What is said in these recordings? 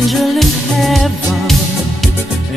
angel in heaven.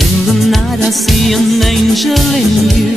In the night I see an angel in you.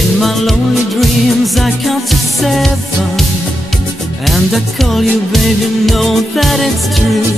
In my lonely dreams I count to seven. And I call you baby, know that it's true.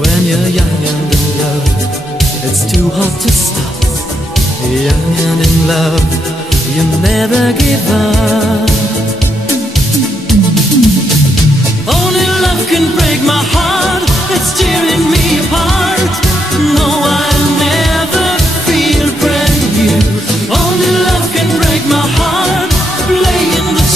When you're young and in love It's too hard to stop. Young and in love You never give up.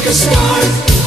Make a start.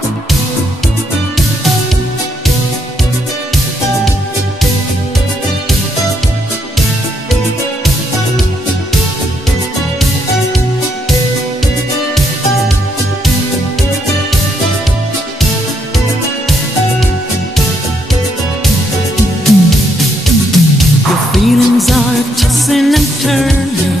Feelings are tossing and turning.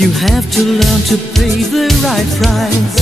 You have to learn to pay the right price.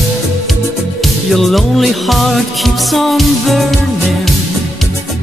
Your lonely heart keeps on burning,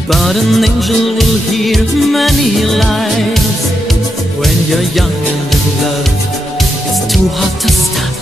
but an angel will hear many lies. When you're young and in love, it's too hard to stop.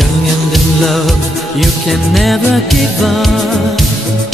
Young and in love, you can never give up.